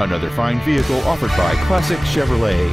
Another fine vehicle offered by Classic Chevrolet.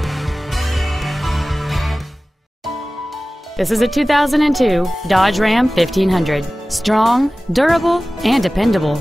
This is a 2002 Dodge Ram 1500. Strong, durable, and dependable.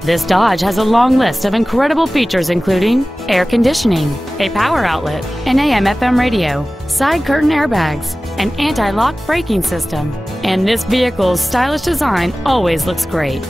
This Dodge has a long list of incredible features including air conditioning, a power outlet, an AM FM radio, side curtain airbags, an anti-lock braking system, and this vehicle's stylish design always looks great.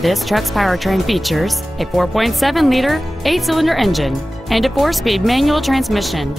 This truck's powertrain features a 4.7-liter, 8-cylinder engine and a 4-speed manual transmission.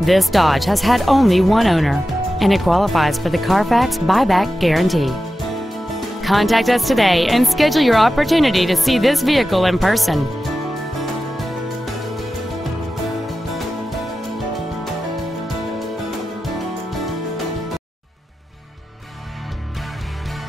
This Dodge has had only one owner, and it qualifies for the Carfax buyback guarantee. Contact us today and schedule your opportunity to see this vehicle in person.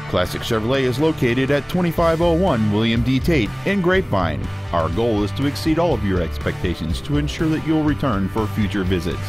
Classic Chevrolet is located at 2501 William D. Tate in Grapevine. Our goal is to exceed all of your expectations to ensure that you'll return for future visits.